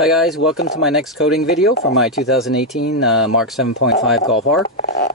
Hi guys, welcome to my next coding video for my 2018 uh, Mark 7.5 Golf R.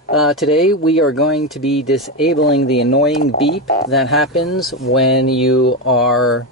Uh, today we are going to be disabling the annoying beep that happens when you are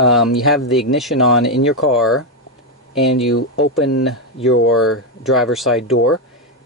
um, you have the ignition on in your car and you open your driver's side door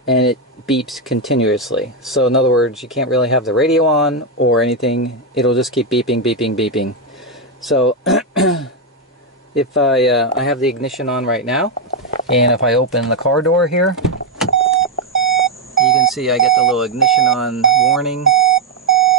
and it beeps continuously. So in other words, you can't really have the radio on or anything. It'll just keep beeping, beeping, beeping. So if I, uh, I have the ignition on right now, and if I open the car door here, you can see I get the little ignition on warning,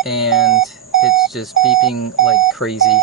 and it's just beeping like crazy.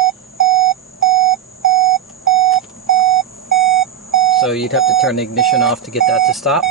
So you'd have to turn the ignition off to get that to stop.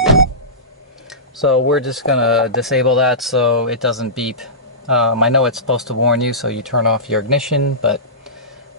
So we're just gonna disable that so it doesn't beep. Um, I know it's supposed to warn you, so you turn off your ignition, but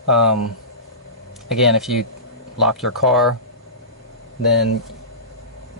um, again, if you lock your car, then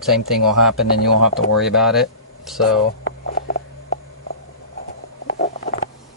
same thing will happen and you won't have to worry about it. So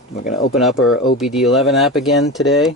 we're going to open up our OBD11 app again today.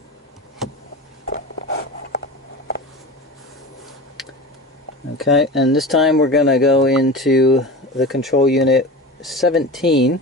Okay, and this time we're going to go into the control unit 17.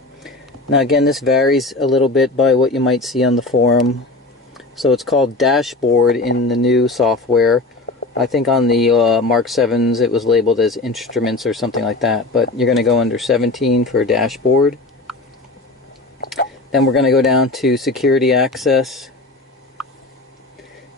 Now again, this varies a little bit by what you might see on the forum. So it's called Dashboard in the new software. I think on the uh, Mark 7s it was labeled as Instruments or something like that. But you're going to go under 17 for Dashboard. Then we're going to go down to Security Access.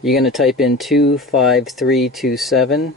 You're going to type in 25327.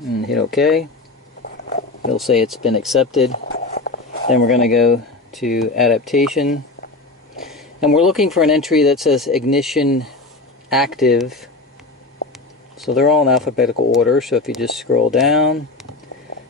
And hit OK. It'll say it's been accepted. Then we're going to go to adaptation. And we're looking for an entry that says ignition active. So they're all in alphabetical order. So if you just scroll down,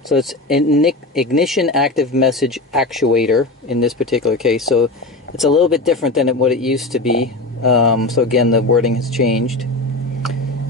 so it's ignition active message actuator in this particular case. So it's a little bit different than what it used to be. Um, so again, the wording has changed.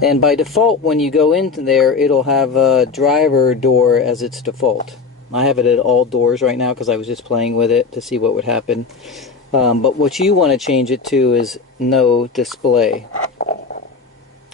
And by default, when you go into there, it'll have a driver door as its default. I have it at all doors right now because I was just playing with it to see what would happen. Um, but what you want to change it to is no display.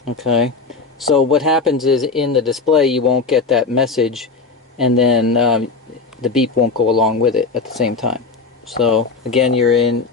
Okay. So what happens is in the display you won't get that message and then um, the beep won't go along with it at the same time. So again you're in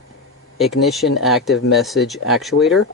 ignition active message actuator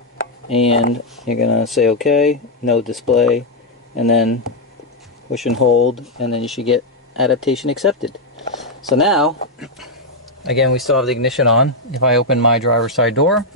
and you're gonna say okay no display and then push and hold and then you should get adaptation accepted. So now, again, we still have the ignition on. If I open my driver's side door,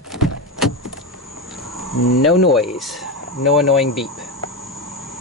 no noise, no annoying beep.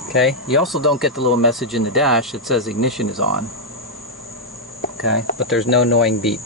Okay, you also don't get the little message in the dash that says ignition is on. Okay, but there's no annoying beep.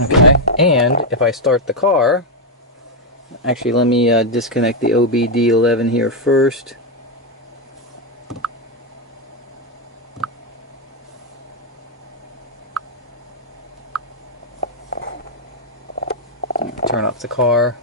Okay, and if I start the car, actually let me uh, disconnect the OBD11 here first. Turn off the car.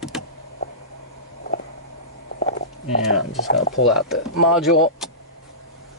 And I'm just going to pull out the module.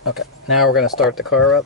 Okay, now we're going to start the car up.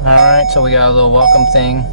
Alright, so we got a little welcome thing.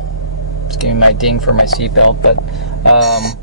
Just giving my ding for my seatbelt, but, um,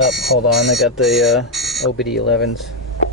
oh, hold on, I got the uh, OBD11s.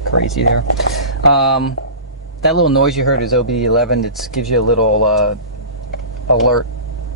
Crazy there. Um, that little noise you heard is OBD11. It gives you a little uh, alert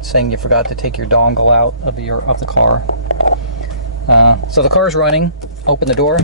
saying you forgot to take your dongle out of your of the car. Uh, so the car's running. Open the door.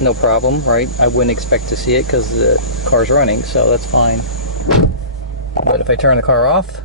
No problem, right? I wouldn't expect to see it because the car's running, so that's fine. But if I turn the car off,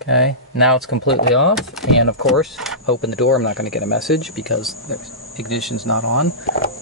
okay, now it's completely off. And of course, open the door. I'm not going to get a message because the ignition's not on.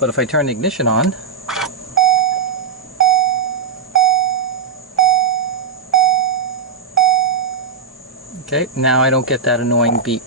But if I turn the ignition on, Okay, now I don't get that annoying beep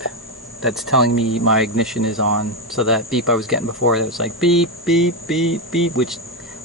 that's telling me my ignition is on. So that beep I was getting before, that was like beep, beep, beep, beep, which,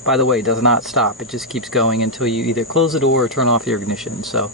by the way, does not stop. It just keeps going until you either close the door or turn off your ignition. So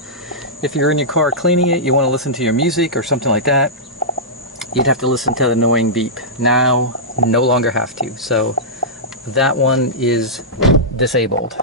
if you're in your car cleaning it, you want to listen to your music or something like that, you'd have to listen to the annoying beep. Now, no longer have to. So that one is disabled.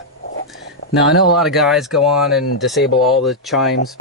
Now I know a lot of guys go on and disable all the chimes.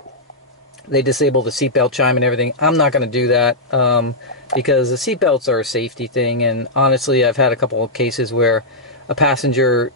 They disable the seatbelt chime and everything. I'm not going to do that um, because the seatbelts are a safety thing. And honestly, I've had a couple of cases where a passenger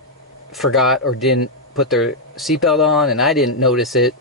forgot or didn't put their seatbelt on, and I didn't notice it.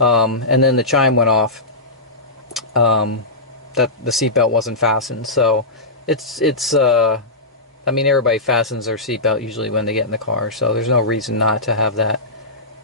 Um, and then the chime went off. Um, that the seatbelt wasn't fastened. So it's it's uh, I mean everybody fastens their seatbelt usually when they get in the car. So there's no reason not to have that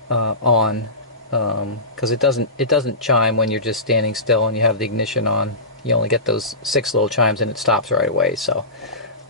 uh, on because um, it doesn't it doesn't chime when you're just standing still and you have the ignition on. You only get those six little chimes and it stops right away. So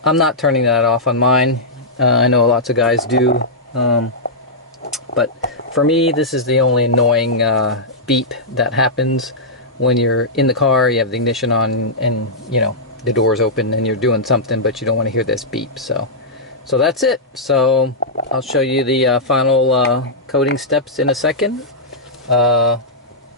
I'm not turning that off on mine. Uh, I know lots of guys do. Um, but for me, this is the only annoying uh, beep that happens when you're in the car, you have the ignition on, and you know the doors open, and you're doing something, but you don't want to hear this beep. So, so that's it. So I'll show you the uh, final uh, coding steps in a second. Uh,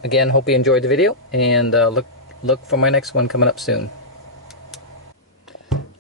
again, hope you enjoyed the video, and uh, look look for my next one coming up soon.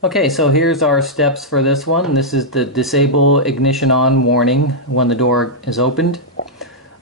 Okay, so here's our steps for this one. This is the disable ignition on warning when the door is opened.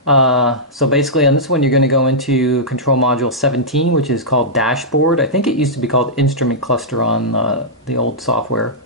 Uh, so basically on this one you're going to go into control module 17 which is called dashboard. I think it used to be called instrument cluster on uh, the old software.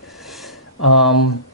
Um,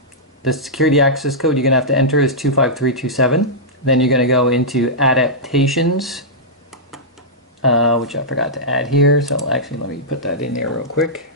the security access code you're going to have to enter is 25327. Then you're going to go into adaptations uh, which I forgot to add here so actually let me put that in there real quick.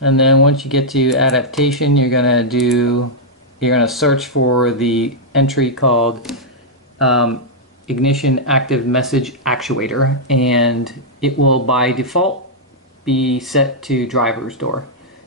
And then once you get to adaptation, you're going to do, you're going to search for the entry called um, ignition active message actuator. And it will by default be set to driver's door.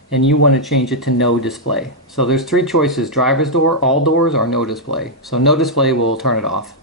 And you want to change it to no display. So there's three choices, driver's door, all doors, or no display. So no display will turn it off.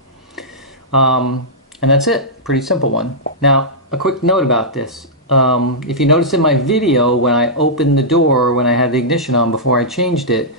Um, and that's it, pretty simple one. Now, a quick note about this um, if you notice in my video when I opened the door when I had the ignition on before I changed it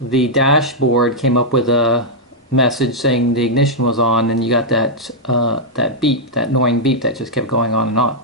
the dashboard came up with a message saying the ignition was on and you got that uh, that beep that annoying beep that just kept going on and on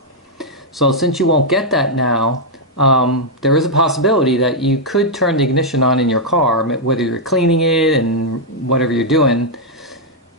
so since you won't get that now um, there is a possibility that you could turn the ignition on in your car whether you're cleaning it and whatever you're doing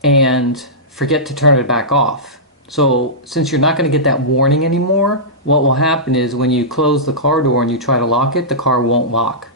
and forget to turn it back off so since you're not going to get that warning anymore, what will happen is when you close the car door and you try to lock it, the car won't lock.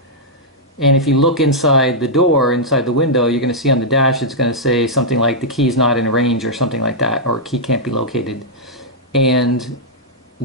And if you look inside the door, inside the window, you're going to see on the dash it's going to say something like the key's not in range or something like that, or key can't be located. And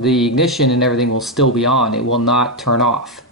the ignition and everything will still be on. It will not turn off.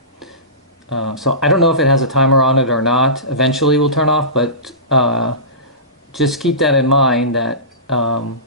Uh, so I don't know if it has a timer on it or not. Eventually will turn off, but uh, just keep that in mind that um,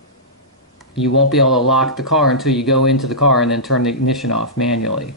you won't be able to lock the car until you go into the car and then turn the ignition off manually.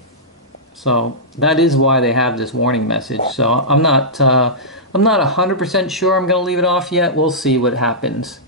So that is why they have this warning message. So I'm not uh, I'm not 100% sure I'm going to leave it off yet. We'll see what happens.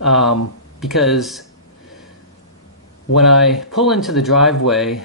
Um, because when I pull into the driveway,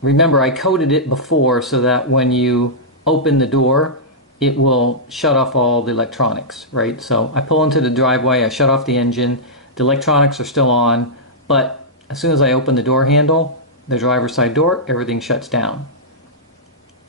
remember I coated it before so that when you open the door, it will shut off all the electronics, right? So I pull into the driveway, I shut off the engine, the electronics are still on, but as soon as I open the door handle, the driver's side door, everything shuts down.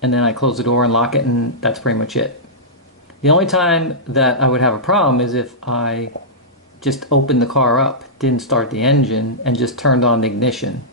And then I close the door and lock it, and that's pretty much it. The only time that I would have a problem is if I just opened the car up, didn't start the engine, and just turned on the ignition.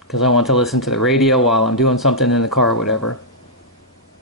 Because I want to listen to the radio while I'm doing something in the car or whatever.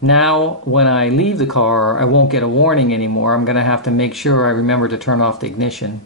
Now, when I leave the car, I won't get a warning anymore. I'm going to have to make sure I remember to turn off the ignition.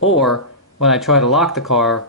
Or, when I try to lock the car,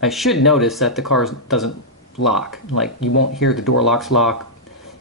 I should notice that the car doesn't lock. Like, you won't hear the door locks lock.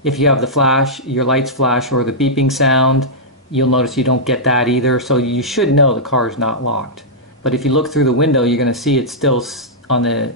If you have the flash, your lights flash, or the beeping sound, you'll notice you don't get that either. So you should know the car is not locked. But if you look through the window, you're going to see it's still on the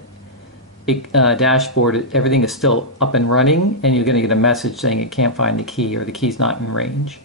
uh, dashboard, everything is still up and running, and you're going to get a message saying it can't find the key or the key's not in range.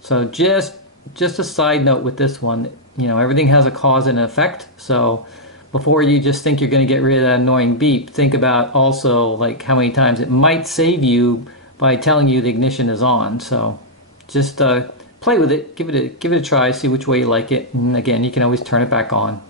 So just just a side note with this one, you know, everything has a cause and an effect. So before you just think you're going to get rid of that annoying beep, think about also like how many times it might save you by telling you the ignition is on. So just uh, play with it, give it a give it a try, see which way you like it, and again, you can always turn it back on.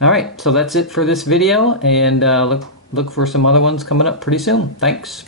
All right, so that's it for this video, and uh, look look for some other ones coming up pretty soon. Thanks.